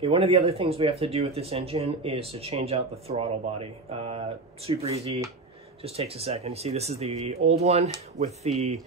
Okay, one of the other things we have to do with this engine is to change out the throttle body. Uh, super easy, just takes a second. You see this is the old one with the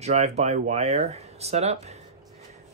drive-by-wire setup.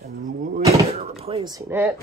And we're replacing it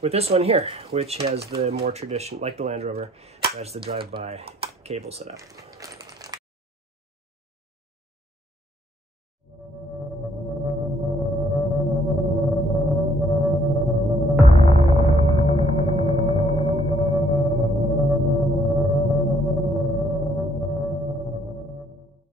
with this one here, which has the more traditional, like the Land Rover, has the drive-by cable setup.